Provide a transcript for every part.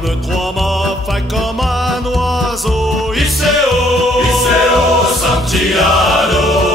flamme, trois mâts, fin comme un oiseau. Iseo, Iseo, Santiano.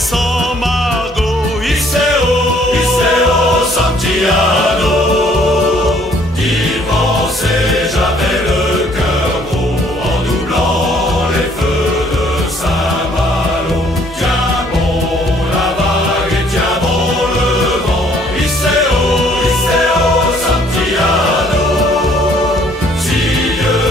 só mago, Iseo, é Iseo, é Santiago.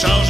烧